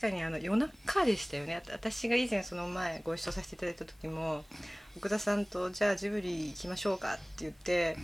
確かにあの夜中でしたよね。私が以前その前ご一緒させていただいた時も奥田さんと「じゃあジブリ行きましょうか」って言って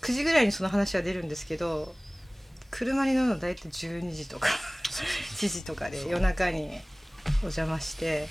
9時ぐらいにその話は出るんですけど車に乗るの大体12時とか7時とかで夜中にお邪魔して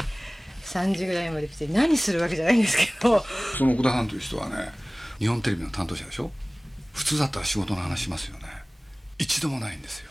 3時ぐらいまで来て何するわけじゃないんですけど。その奥田さんという人はね日本テレビの担当者でしょ？普通だったら仕事の話しますよね。一度もないんですよ。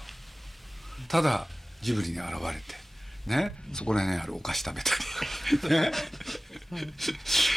ただジブリに現れてね。そこら辺にあるお菓子食べたり。ね。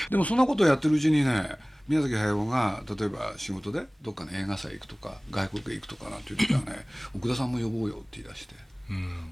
でもそんなことをやってるうちにね宮崎駿が例えば仕事でどっかの映画祭行くとか外国へ行くとかなんていう時はね奥田さんも呼ぼうよって言い出して。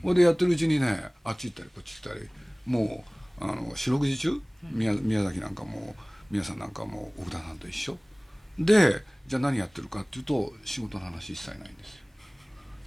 ほ、うん。でやってるうちにねあっち行ったりこっち行ったりもうあの四六時中宮宮崎なんかも宮さんなんかも奥田さんと一緒。でじゃあ何やってるかっていうと仕事の話一切ないんですよ。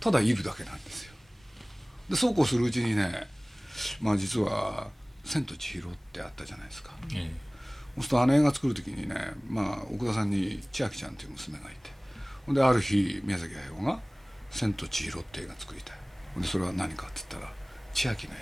ただいるだけなんですよ。でそうこうするうちにねまあ実は「千と千尋」ってあったじゃないですか、ええ、そうするとあの映画作る時にね、まあ、奥田さんに千秋ちゃんっていう娘がいて。ほんである日宮崎駿が「千と千尋」って映画作りたい。ほんでそれは何かって言ったら千秋の映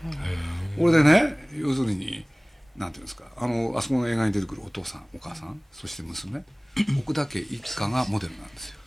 画だって。これでね要するになんていうんですかあのあそこの映画に出てくるお父さんお母さんそして娘奥田家一家がモデルなんですよ。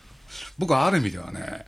僕はある意味ではね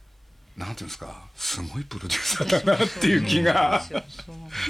なんていうんですかすごいプロデューサーだなっていう気が。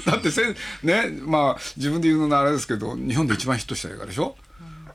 だってせねまあ自分で言うのあれですけど日本で一番ヒットした映画でしょ、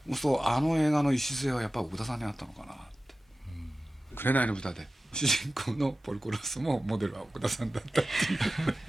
うん、そうあの映画の礎はやっぱ奥田さんにあったのかなって「紅の豚」で。主人公のポルコロスもモデルは奥田さんだったっていう。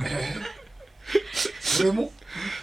えー、それも？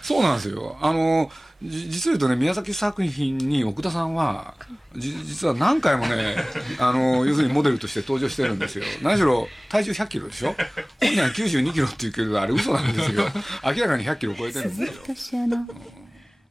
そうなんですよ。あの実を言うとね宮崎作品に奥田さんは実は何回もね あの要するにモデルとして登場してるんですよ。何しろ体重1 0 0キロでしょ？本人は9 2キロって言うけどあれ嘘なんですよ。明らかに1 0 0キロ超えてるんですよ鈴木敏夫の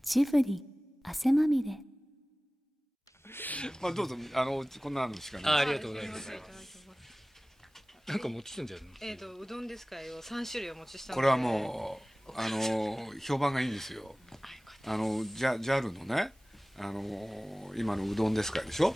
ジブリ汗まみれ。まあどうぞ。あのこんなのしかない。あありがとうございますなんか持ってんじゃないのえっ、ー、とうどんですかよ。三種類お持ちしたこれはもうあの評判がいいんですよ。あの JAL のねあの今のうどんですかいでしょ？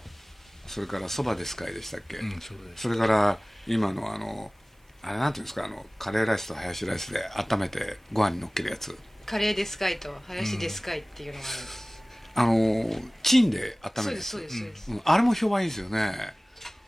それからそばですかいでしたっけ、うん、そそれから今のあのあれなんていうんですか？あのカレーライスとハヤシライスで温めてご飯にのっけるやつ。カレーデスカイとハヤシデスカイっていうのがあるんです、あのチンで温めるやつ。そうですそうです、うん、あれも評判いいですよね。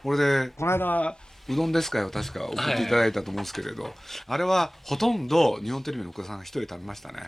これでこの間うどんですかよ確か。送っていただいたと思うんですけれど、はい、あれはほとんど日本テレビのお子さんが一人食べましたね。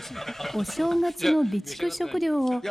お正月の備蓄食料を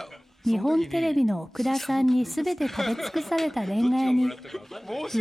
日本テレビの奥田さんに全て食べ尽くされた恋愛にう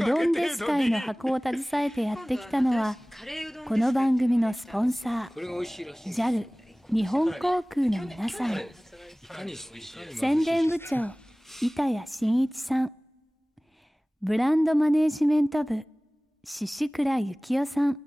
どんですかいの箱を携えてやってきたのはこの番組のスポンサー JAL 日本航空の皆さん。宣伝部長板谷真一さんブランドマネージメント部宍倉幸男さん。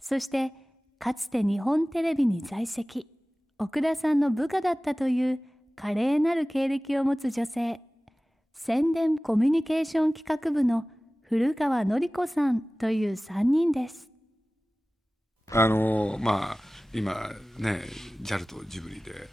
そしてかつて日本テレビに在籍奥田さんの部下だったという華麗なる経歴を持つ女性。宣伝コミュニケーション企画部の古川典子さんという3人です。あのまあ今ね JAL とジブリで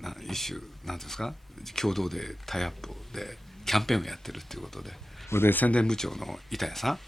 な一種なんですか？共同でタイアップでキャンペーンをやってるっていうことで。これで宣伝部長の板谷さん、はい、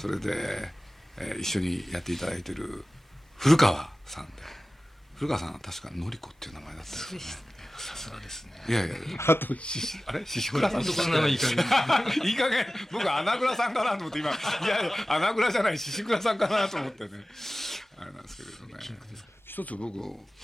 それで、えー、一緒にやっていただいてる古川さんで。古川さんは確かのりこっていう名前だったですよね。さすがですね。いやいや。あとしあれ？獅子倉さん？とかいい加減い。い加減。僕穴倉さんかなと思って今。いやいや穴倉じゃない獅子倉さんかなと思ってね。あれなんですけれどね。一つ僕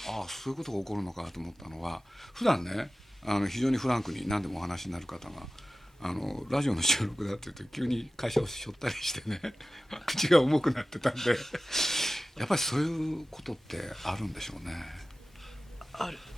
ああそういうことが起こるのかと思ったのは普段ねあの非常にフランクに何でもお話になる方があのラジオの収録だって言うと急に会社をしょったりしてね 口が重くなってたんでやっぱりそういうことってあるんでしょうね。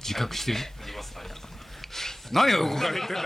自覚してる？何を横から言ってんだ。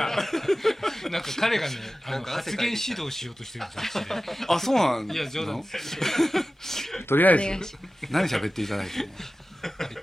なんか彼がねあのなんか汗発言指導しようとしてるんですあっちで。あそうなんの？いや冗談 とりあえず何喋っていただいても。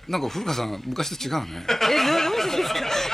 なんか古川さん昔と違うね。えどうどうしてですか？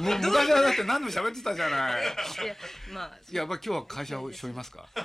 もう昔はだって何でも喋ってたじゃない。いやまあいややっぱり今日は会社をしょいますか？い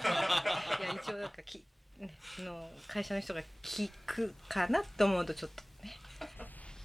や一応なんかき、ね、あの会社の人が聞くかなと思うとちょっとね。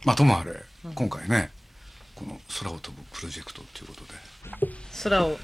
まあともあれ今回ねこの空を飛ぶプロジェクトっていうことで。空を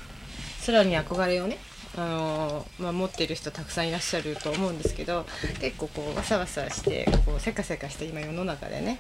空に憧れをねあのまあ、持ってる人たくさんいらっしゃると思うんですけど結構こうわさわさしてこうせかせかして今世の中でね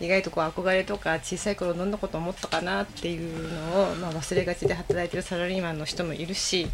意外とこう憧れとか小さい頃どんなこと思ったかなっていうのを、まあ、忘れがちで働いてるサラリーマンの人もいるし、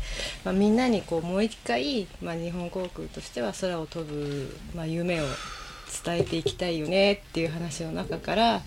まあ、みんなにこうもう一回、まあ、日本航空としては空を飛ぶ、まあ、夢を伝えていきたいよねっていう話の中から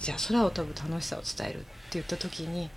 じゃあ空を飛ぶ楽しさを伝えるって言った時に、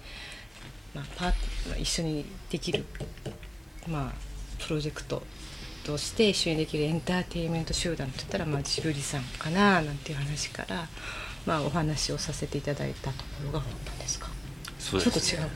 まあ、パ一緒にできる、まあ、プロジェクトとして一緒にできるエンターテインメント集団って言ったら、まあ、ジブリさんかななんていう話から、まあ、お話をさせていただいたところが本当ですか？そうちょっと違うかな。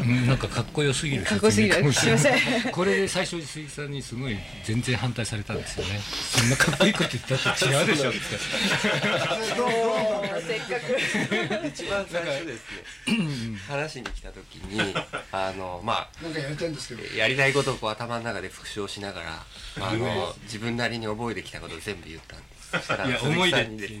うんなんかかっこよすぎる かっこよすぎる。すいません。これで最初に鈴木さんにすごい全然反対されたんですよね。そんなかっこいいこと言ったって違うでしょって せっかく。一番最初ですね話しに来た時に あのまあなんかやりたいんですけど。やりたいことをこう頭の中で復唱しながらあの自分なりに覚えてきたことを全部言ったんです。そしたらいや鈴思い出木さんにってい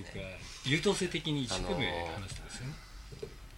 うかですね優等生的に一生懸命話したんですよね。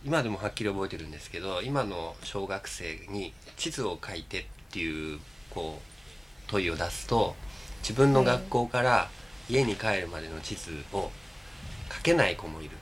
今でもはっきり覚えてるんですけど今の小学生に地図を書いてっていうこう問いを出すと自分の学校から家に帰るまでの地図を書けない子もいる。と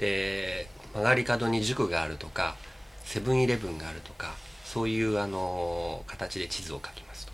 で曲がり角に塾があるとかセブンイレブンがあるとかそういうあの形で地図を書きますと。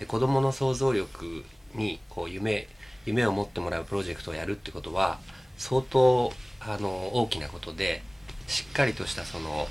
で子どもの想像力にこう夢夢を持ってもらうプロジェクトをやるってことは相当あの大きなことでしっかりとしたその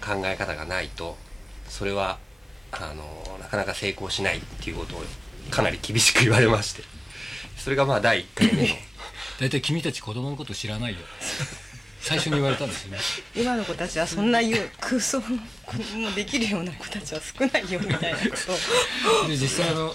考え方がないとそれはあのなかなか成功しないっていうことをかなり厳しく言われまして。それがまあ第1回目の大体君たち子供のこと知らないよ。最初に言われたんですよね。今の子たちはそんな言う空想もできるような子たちは少ないよみたいなことを。で実際あの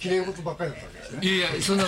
きれい事ばっかりだったわけですね。いやいやそんな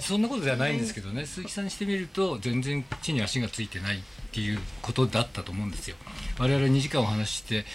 そんなことじゃないんですけどね。鈴木さんにしてみると全然地に足がついてないっていうことだったと思うんですよ。我々2時間お話しして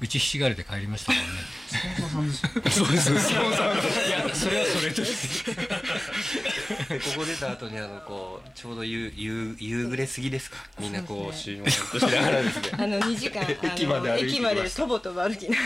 うちひしがれて帰りましたもんね。そういやそれはそれとしてでここ出た後にあのこうちょうど夕夕夕暮れ過ぎですか？みんなこう集合としながらですね。あの2時間あの 駅まで駅までとぼとぼ歩きな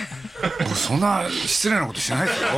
僕そんな失礼なことしないですよ。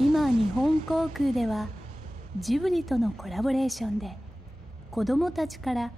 今日本航空ではジブリとのコラボレーションで子どもたちから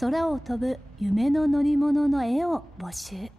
空を飛ぶ夢の乗り物の絵を募集。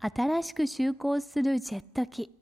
新しく就航するジェット機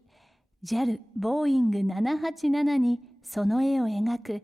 JAL ボーイング787にその絵を描く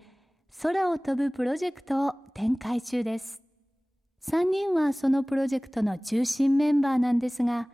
空を飛ぶプロジェクトを展開中です。3人はそのプロジェクトの中心メンバーなんですが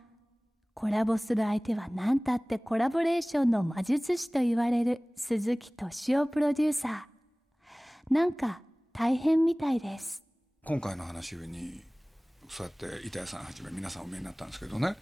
コラボする相手は何たってコラボレーションの魔術師と言われる鈴木敏夫プロデューサー。なんか大変みたいです。今回の話にそうやって板谷さんはじめ皆さんお見えになったんですけどね。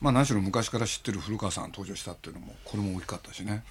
まあ何しろ昔から知ってる古川さん登場したっていうのもこれも大きかったしね。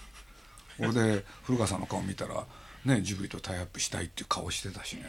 俺で古川さんの顔見たらねジブリとタイアップしたいっていう顔してたしね。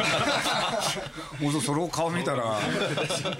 もうそれを顔見たら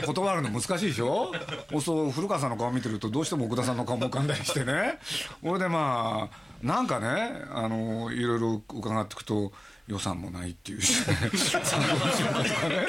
断るの難しいでしょ？もうそう古川さんの顔見てるとどうしても奥田さんの顔も浮かんだりしてね。俺でまあなんかねあのいろいろ伺っていくと予算もないっていう。しね参考書とかね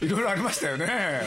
いろいろありましたよね。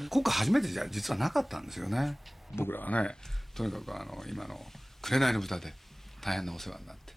うん。今回初めてじゃ実はなかったんですよね。僕らはね。とにかくあの今の「紅の豚」で大変なお世話になって。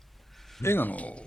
映画の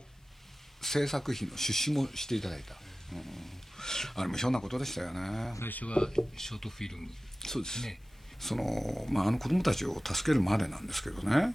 制作費の出資もしていただいた、うん、あれもひょんなことでしたよね。最初はショートフィルム。そうです、ねそのまあ、あの子供たちを助けるまでなんですけどね。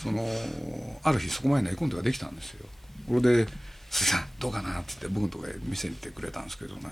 そのある日そこまで寝込んではできたんですよ。これで「鈴木さんどうかな?」って言って僕のとこへ見せに行ってくれたんですけどね。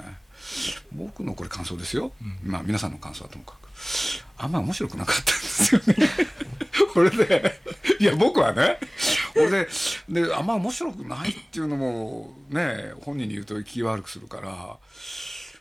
僕のこれ感想ですよ、うん、まあ皆さんの感想はともかく。あんま面白くなかったんですよね。これでいや僕はね。これでであんま面白くないっていうのもね本人に言うと気悪くするから。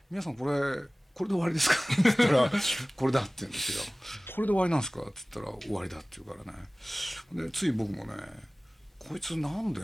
皆さんこれこれで終わりですか? 」って言ったら「これだ」って言うんですよ「これで終わりなんですか?」って言ったら「終わりだ」って言うからねでつい僕もね「こいつなんで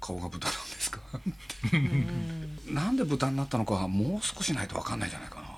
顔が豚なんですか?」って「なんで豚になったのかもう少しないと分かんないじゃないかな」って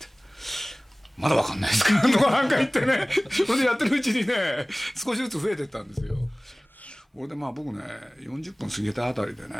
言って「まだ分かんないですか?」とかなんか言ってねそれでやってるうちにね少しずつ増えてったんですよ。これでまあ僕ね40分過ぎたあたりでね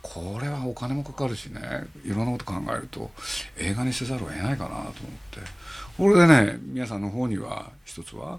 これはお金もかかるしねいろんなこと考えると映画にせざるを得ないかなと思って。これでね皆さんの方には一つは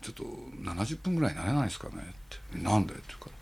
ちょっと70分ぐらいになれないですかねって。なんでって言うから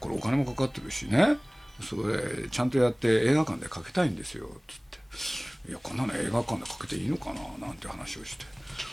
これお金もかかってるしねそれちゃんとやって映画館でかけたいんですよって言って。いやこんなの映画館でかけていいのかななんて話をして。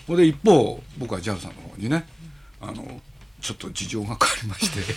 ほで一方僕は JAL さんの方にねあのちょっと事情が変わりまして。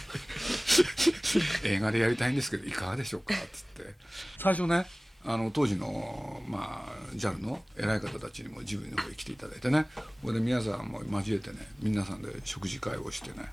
映画でやりたいんですけどいかがでしょうか？っつって。最初ねあの当時の、まあ、JAL の偉い方たちにもジブリの方に来ていただいてね。これで皆さんも交えてね皆さんで食事会をしてね。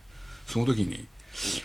その時に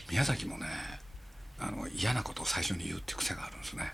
宮崎もねあの嫌なことを最初に言うっていう癖があるんですね。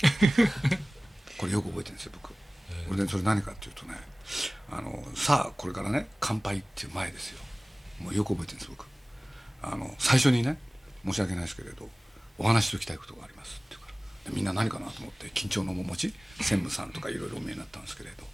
これよく覚えてるんですよ僕。これでそれ何かっていうとねあのさあこれからね乾杯っていう前ですよ。もうよく覚えてるんです僕あの最初にね申し訳ないですけれどお話しときたいことがありますって言うから。みんな何かなと思って緊張の面持ち専務さんとかいろいろお見えになったんですけれど。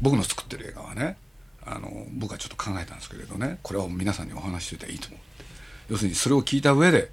僕の作ってる映画はねあの僕はちょっと考えたんですけれどねこれは皆さんにお話しといたらいいと思って。要するにそれを聞いた上で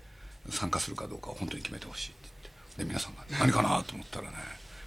参加するかどうかを本当に決めてほしいって言って。で皆さんが何かなと思ったらね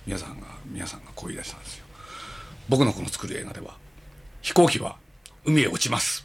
皆さんが皆さんがこう言い出したんですよ。僕のこの作る映画では飛行機は海へ落ちます。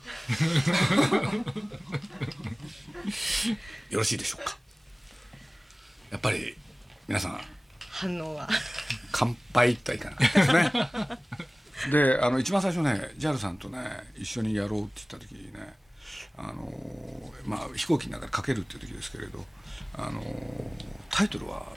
よろしいでしょうか？やっぱり皆さん。反応は。乾杯とはいかな。かったですね。であの一番最初ね JAL さんとね一緒にやろうって言った時にねあのまあ飛行機の中でかけるっていう時ですけれどあのタイトルは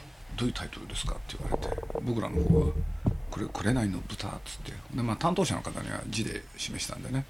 どういうタイトルですか？って言われて僕らの方は「これ紅の豚」っつって。で、まあ、担当者の方には字で示したんでね。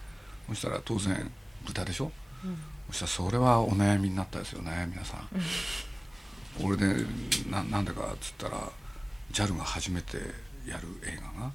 そしたら当然豚でしょ、うん、そしたらそれはお悩みになったですよね皆さん、うん、俺でななんでかっつったら JAL が初めてやる映画が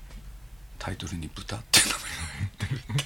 タイトルに「豚」っていう名前が入ってるって。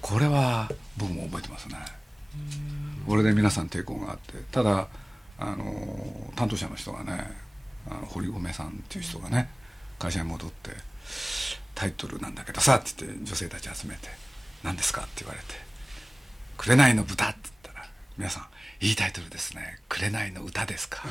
これは僕も覚えてますね。これで皆さん抵抗があって。ただあの担当者の人がねあの堀米さんっていう人がね会社に戻って「タイトルなんだけどさ」って言って女性たち集めて「何ですか?」って言われて「紅の豚」って言ったら皆さん「いいタイトルですね紅の歌ですか」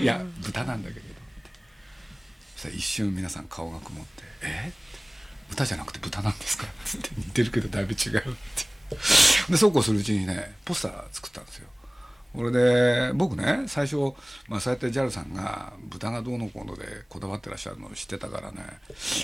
いや豚なんだけどそしたら一瞬皆さん顔が曇って「え？っ?」歌じゃなくて豚なんですか?」っつって似てるけどだいぶ違うってでそうこうするうちにねポスター作ったんですよこれで僕ね最初、まあ、そうやって JAL さんが豚がどうのこうのでこだわってらっしゃるのを知ってたからね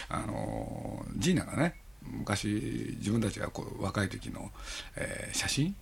あのジーナがね昔自分たちがこう若い時の、えー、写真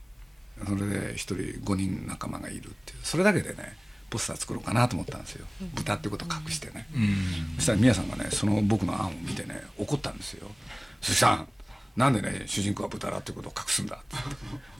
それで1人5人仲間がいるっていうそれだけでねポスター作ろうかなと思ったんですよ。豚ってことを隠してね、うん、そしたら宮さんがねその僕の案を見てね怒ったんですよ「鈴木さんなんでね主人公は豚だってことを隠すんだ」って。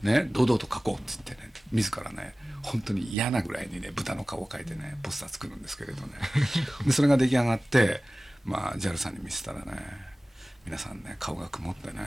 ね堂々と書こうっつってね自らね本当に嫌なぐらいにね豚の顔を描いてねポスター作るんですけれどね。でそれが出来上がってまあ JAL さんに見せたらね皆さんね顔が曇ってね。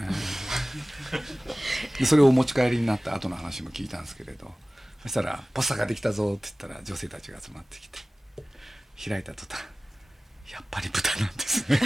でそれをお持ち帰りになった後の話も聞いたんですけれど。そしたら「ポスターができたぞ」って言ったら女性たちが集まってきて開いた途端やっぱり豚なんですね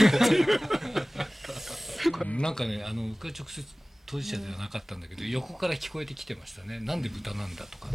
なんかねあの僕は直接当事者ではなかったんだけど、横から聞こえてきてましたね。なんで豚なんだとか。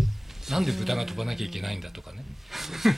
なんで豚が飛ばなきゃいけないんだとかね。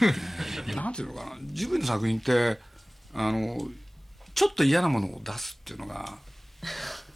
なんていうのかな。自分の作品ってあのちょっと嫌なものを出すっていうのが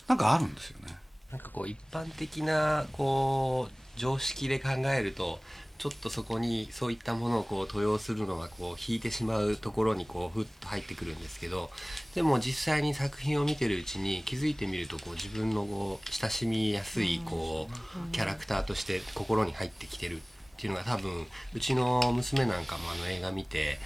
なんかあるんですよね。なんかこう一般的なこう常識で考えるとちょっとそこにそういったものをこう許容するのはこう引いてしまうところにこうふっと入ってくるんですけどでも実際に作品を見てるうちに気づいてみるとこう自分のこう親しみやすいこうキャラクターとして心に入ってきてるっていうのが多分うちの娘なんかもあの映画見て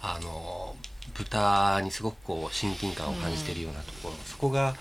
あの豚にすごくこう親近感を感じてるようなところ、そこが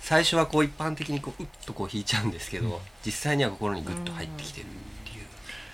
最初はこう一般的にこううっとこう引いちゃうんですけど、実際には心にグッと入ってきてる。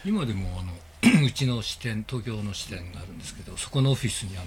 今でもあの うちの支店東京の支店があるんですけどそこのオフィスにあの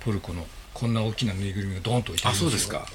ポルコのこんな大きなぬいぐるみがドーンと置いてああるんそうですか。だか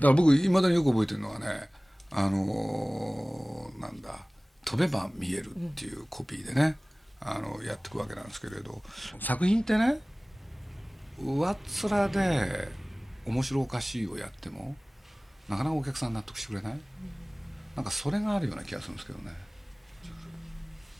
ら僕いまだによく覚えてるのはねあのーなんだ「飛べば見える」っていうコピーでね、あのやっていくわけなんですけれど。作品ってね上っ面で面白おかしいをやってもなかなかお客さん納得してくれない、なんかそれがあるような気がするんですけどね、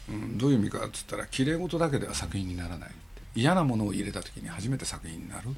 うん、どういう意味かっつったら綺麗事だけでは作品にならない。嫌なものを入れた時に初めて作品になる、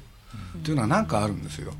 っていうのは何かあるんですよ。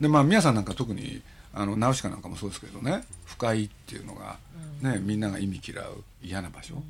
でまあ宮さんなんか特にあのナウシカなんかもそうですけどね。不快っていうのが、ね、みんなが意味嫌う嫌な場所、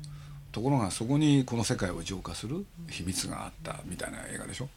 ところがそこにこの世界を浄化する秘密があったみたいな映画でしょ。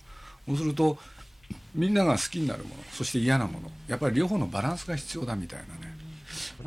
そうするとみんなが好きになるものそして嫌なもの。やっぱり両方のバランスが必要だみたいなね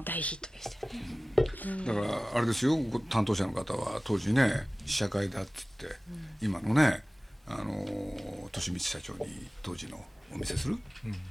大ヒットでしたよね。だからあれですよご担当者の方は当時ね試写会だって言って、今のねあのー利光社長に当時のお見せする、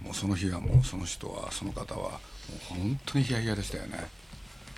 もうその日はもうその人はその方はもう本当にヒヤヒヤでしたよね。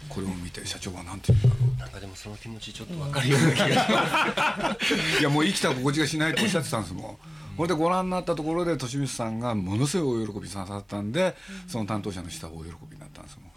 これを見て社長は何て言うんだろなんかでもその気持ちちょっと分かるような気がします。う いやもう生きた心地がしないとおっしゃってたんですもん。これでご覧になったところで利光さんがものすごいお喜びさったんで、その担当者の人はお喜びになったんですもん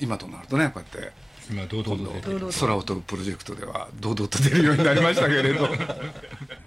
今となるとねこうやって今堂々と空を飛ぶプロジェクトでは堂々と出るようになりましたけれど。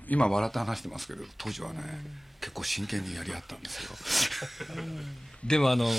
今笑って話してますけど当時はね結構真剣にやり合ったんですよ。でもあの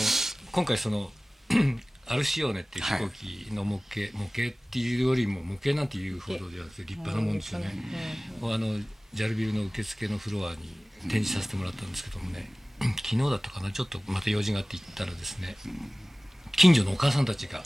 今回その アルシオネっていう飛行機の模型、模型っていうよりも模型なんていうほどではなくて立派なもんですよね、あのジャルビルの受付のフロアに展示させてもらったんですけどもね、昨日だったかな？ちょっとまた用事があって行ったらですね、近所のお母さんたちが。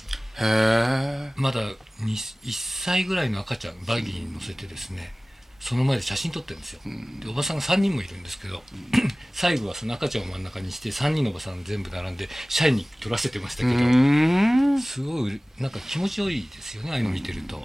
まだに1歳ぐらいの赤ちゃんバギーに乗せてですねその前で写真撮ってるんですよ、でおばさんが3人もいるんですけど、最後はその赤ちゃんを真ん中にして3人のおばさん全部並んで社員に撮らせてましたけど、すごいなんか気持ちよいですよねああいうの見てると、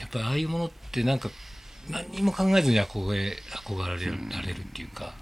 やっぱりああいうものってなんか何にも考えずに憧れ憧れられるっていうか、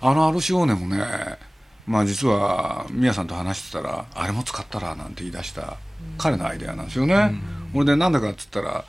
あのアルシオーネもねまあ実は宮さんと話してたらあれも使ったらなんて言い出した彼のアイデアなんですよね、これでなんだかっつったら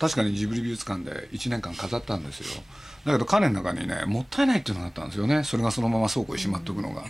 確かにジブリ美術館で1年間飾ったんですよ。だけど彼の中にねもったいないっていうのがあったんですよね。それがそのまま倉庫にしまっておくのが、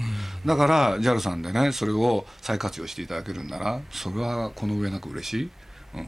だから JAL さんでねそれを再活用していただけるんならそれはこの上なく嬉しい、うん、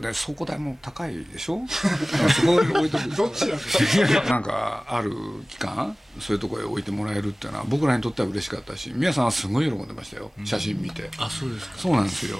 で倉庫代も高いでしょ？そこに置いとくどっち なんかある期間そういうところへ置いてもらえるっていうのは僕らにとっては嬉しかったし宮さんはすごい喜んでましたよ。写真見て、あそうですか。そうなんですよ。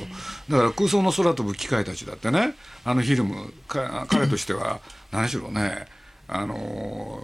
だから空想の空飛ぶ機械たちだってねあのフィルムか彼としては何しろねあの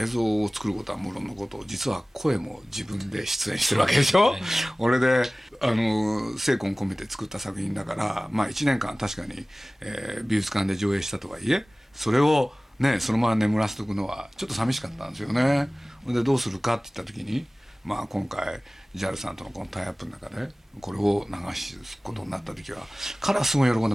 映像を作ることはもろのこと実は声も自分で出演してるわけでしょ、俺であの精魂込めて作った作品だからまあ1年間確かに、えー美術館で上映したとはいえそれをねそのまま眠らせておくのはちょっと寂しかったんですよね、ほんでどうするかって言った時にまあ今回 JAL さんとのこのタイアップの中でこれを流すことになった時は彼はすごい喜んで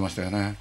ましたよね、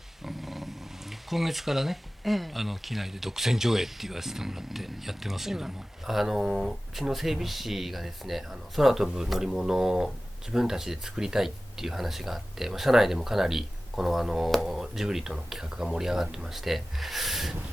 今月からねええ。あの機内で独占上映って言わせてもらってやってますけども、あのうちの整備士がですねあの空飛ぶ乗り物を自分たちで作りたいっていう話があって、まあ、社内でもかなりこのあのジブリとの企画が盛り上がってまして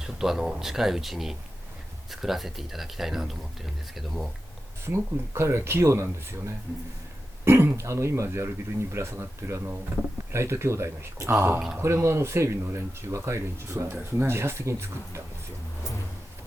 ちょっとあの近いうちに作らせていただきたいなと思ってるんですけども、すごく彼ら器用なんですよね、あの今ジャルビルにぶら下がってるあのライト兄弟の飛行機。これもあの整備の連中若い連中が自発的に作ったんですよ、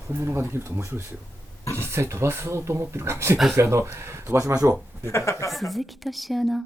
本物ができると面白いですよ。実際飛ばそうと思ってるかもしれないですあの 飛ばしましょう。鈴木敏夫の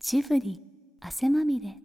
ジブリ汗まみれ。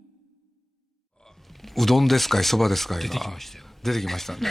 うどんですかいそばですかい出てきがましたよ。出てきましたんで。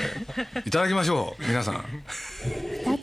いただきましょう皆さん。2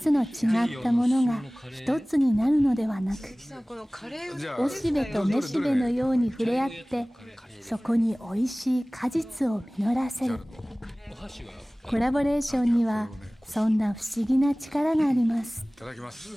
つの違ったものが一つになるのではなくおしべとめしべのように触れ合ってそこにおいしい果実を実らせる。コラボレーションにはそんな不思議な力があります。いただきます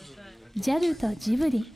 JAL とジブリ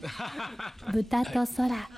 豚と空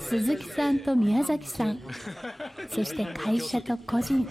鈴木さんと宮崎さんそして会社と個人。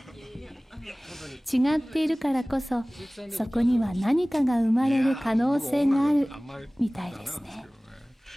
違っているからこそそこには何かが生まれる可能性があるみたいですね。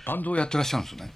バンドをやってらっしゃるんですよね。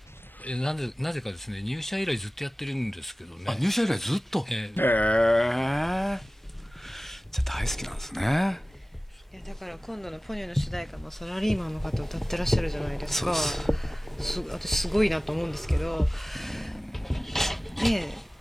えなぜなぜかですね入社以来ずっとやってるんですけどね。あ入社以来ずっと？へえ。えじゃあ大好きなんですね。いやだから今度のポニョの主題歌もサラリーマンの方歌ってらっしゃるじゃないですか。す。私すごいなと思うんですけど。ねえ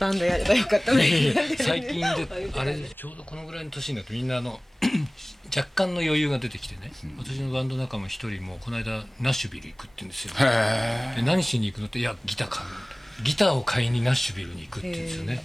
バンドやればよかったのに。最近であれちょうどこのぐらいの年になるとみんなあの 若干の余裕が出てきてね、私のバンド仲間一人もこの間ナッシュビル行くって言うんですよへえで何しに行くのっていやギター買うギターを買いにナッシュビルに行くって言うんですよね。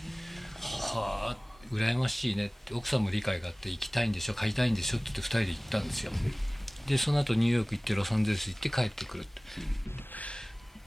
はあ羨ましいねって奥さんも理解があって行きたいんでしょ買いたいんでしょって言って2人で行ったんですよ。でその後ニューヨーク行ってロサンゼルス行って帰ってくるって。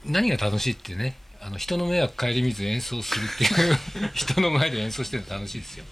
何が楽しいってねあの人の迷惑顧みず演奏するっていう 人の前で演奏してるの楽しいですよ。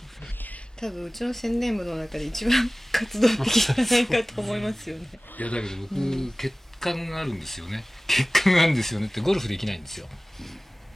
多分うちの宣伝部の中で一番活動的じゃないかと思いますよね。いやだけど僕、血管があるんですよね。血管があるんですよね。ってゴルフできないんですよ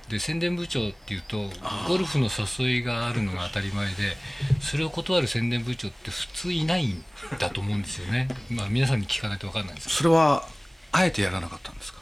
で宣伝部長っていうとゴルフの誘いがあるのが当たり前でそれを断る宣伝部長って普通いないんだと思うんですよね。まあ皆さんに聞かないと分かんないんですけど。それはあえてやらなかったんですか？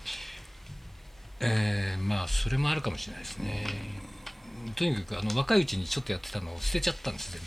えーまあそれもあるかもしれないですね。とにかくあの若いうちにちょっとやってたのを捨てちゃったんです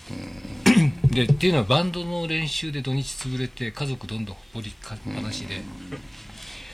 全部。でっていうのはバンドの練習で土日潰れて家族どんどんほっぽりかっぱなしで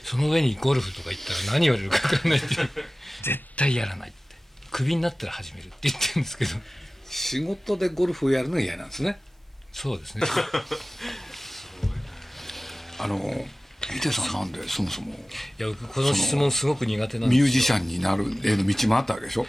その上にゴルフとか行ったら何言われるか分かんないっていう。絶対やらないって。クビになったら始めるって言ってるんですけど。仕事でゴルフをやるのが嫌なんですね。そうですね。あのヒデさんなんでそもそも？いや僕この質問すごく苦手なんですよ。ミュージシャンになるへの道もあったわけでしょ？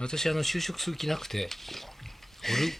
私あの就職する気なくて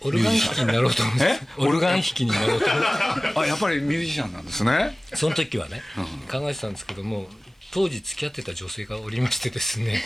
オルオルガン弾きになろうと思ってえ？オルガン弾きになろうと思って。あやっぱりミュージシャンなんですね。その時はね、考えてたんですけども当時付き合ってた女性がおりましてですね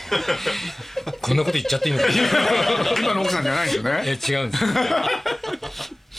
こんなこと言っちゃっていいのか今の奥さんじゃないですよね？え違うんです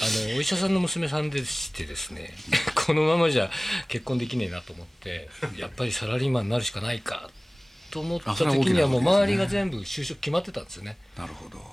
あのお医者さんの娘さんでしてですね このままじゃ結婚できねえなと思ってやっぱりサラリーマンになるしかないかと思った時にはもう周りが全部就職決まってたんですよね。なるほど。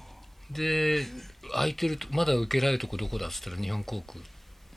で空いてるとまだ受けられるとこどこだっつったら日本航空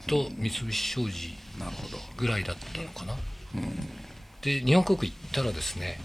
と三菱商事ぐらいだったのかな、で日本航空行ったらですね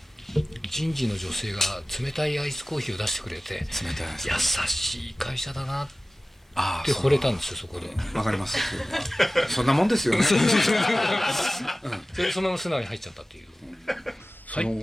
人事の女性が冷たいアイスコーヒーを出してくれて優しい会社だなっあて惚れたんですよそこで。わかります。そんなもんですよね。それでそのまま素直に入っちゃったっていう。その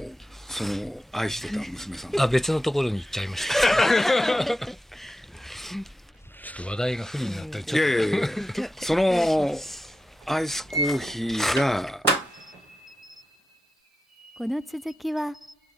その愛してた娘さん。あ別のところに行っちゃいました。ちょっと話題が不利になった。りいちょっやいやいや。そのアイスコーヒーがこの続きは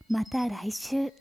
また来週。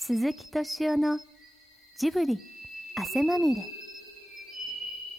鈴木敏夫のジブリ汗まみれ。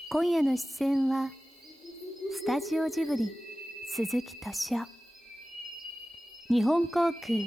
今夜の出演はスタジオジブリ鈴木敏夫。日本航空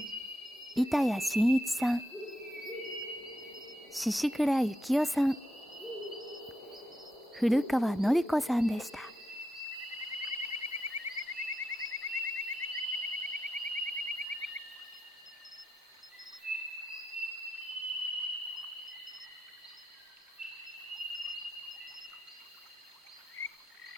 板谷真一さん。宍倉幸雄さん。古川典子さんでした。